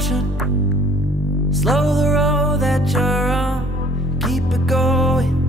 motion. Slow the road that you're on, keep it going.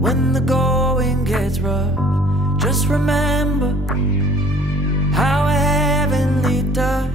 When the going gets rough, just remember how a heavenly touch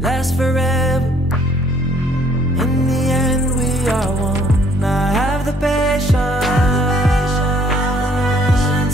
lasts forever. In the end, we are one. I have the patience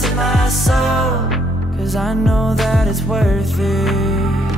in my soul, cause I know that it's worth it.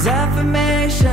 These affirmations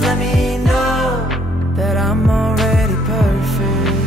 let me know that I'm already perfect.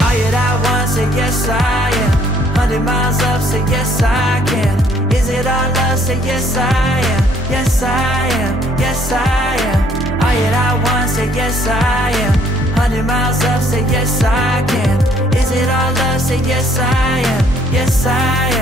Are you that one? Say yes, I am. Hundred miles up, say yes, I can. Is it all love? Say yes, I am. Yes, I am. Yes, I am. Are you that one? Say yes, I am. Hundred miles up, say yes, I can. Is it all love? Say yes, I am. Yes, I am.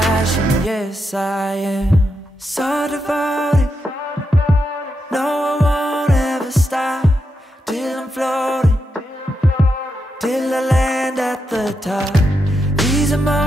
Passion. Yes, I am so devoted. No, I won't ever stop till I'm floating, till I land at the top. These are fill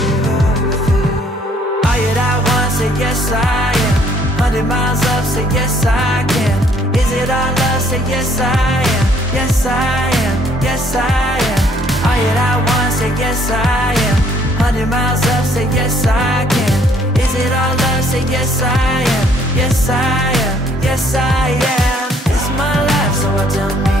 Miles say yes, I can. Is it all love? Say yes, I am. Yes, I am. Yes, I am. Are you that one? Say yes, I am. Hundred miles up, say yes, I can. Is it all love? Say yes, I am. Yes, I am. Yes, I am. It's my life, so I tell me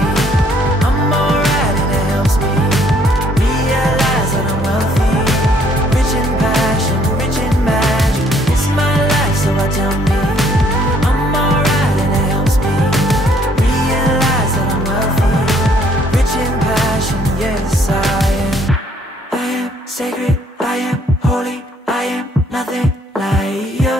I am holy. I am nothing like you.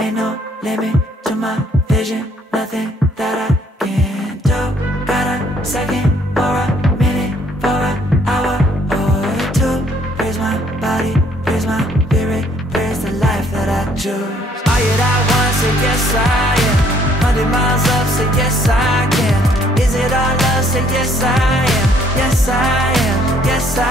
Ain't no limit to my vision. Nothing that I can't do. Got a second or a minute for an hour or two. Praise my body, praise my spirit, praise the life that I choose. Are you that one? Say yes, I am. Hundred miles up, say yes, I can. Is it all love? Say yes, I am. Yes, I am. Yes, I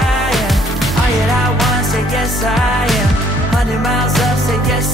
am say yes I am. Hundred miles up, say yes